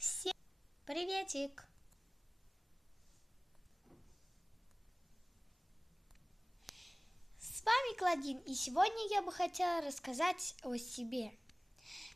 Всем приветик! С вами Кладин, и сегодня я бы хотела рассказать о себе.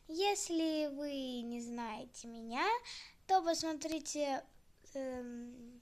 Если вы не знаете меня, то посмотрите, эм,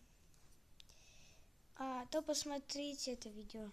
а, то посмотрите это видео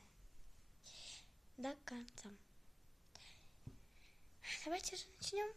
до конца. Давайте же начнем.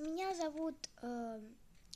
Меня зовут э,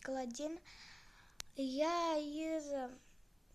Каладин. Я из э,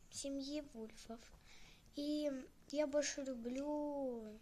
семьи Вульфов. И я больше люблю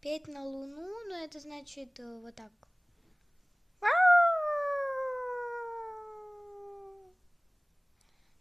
петь на луну, но это значит э, вот так.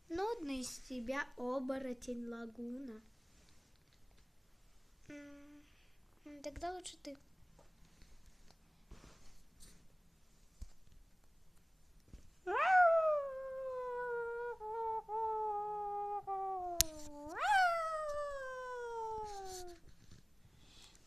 Нудный из тебя оборотень лагуна. Тогда лучше ты.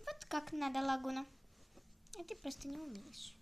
Вот как надо, Лагуна. А ты просто не умеешь.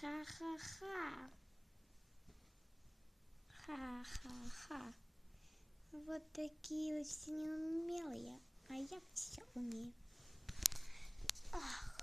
Ха-ха-ха. Ха-ха-ха. Вот такие вот все неумелые. А я все умею. Ах.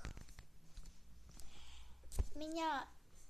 Меня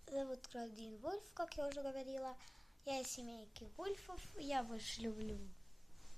зовут Клодин Вольф, как я уже говорила. Я из семейки Вольфов. Я больше люблю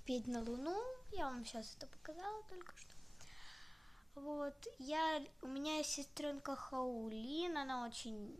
петь на луну. Я вам сейчас это показала только что. Вот, я, у меня сестренка Хаулин, она очень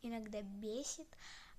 иногда бесит.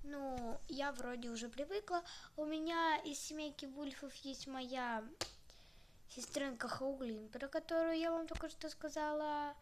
Ну, я вроде уже привыкла. У меня из семейки Вульфов есть моя сестренка Хаулин, про которую я вам только что сказала.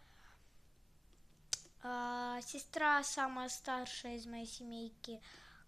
А, сестра самая старшая из моей семейки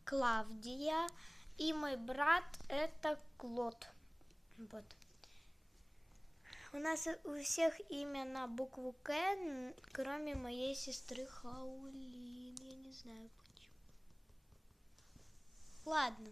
Клавдия. И мой брат это Клод. Вот. У нас у всех имя на букву К, кроме моей сестры Хаулин. Я не знаю почему. Ладно.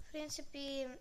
В принципе,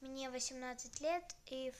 мне 18 лет, и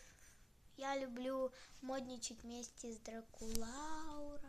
я люблю модничать вместе с Дракулаура.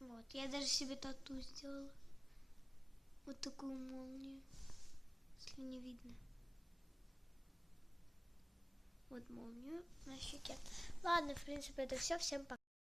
Вот, я даже себе тату сделала. Вот такую молнию, если не видно. Вот молнию на щеке. Ладно, в принципе, это все. Всем пока.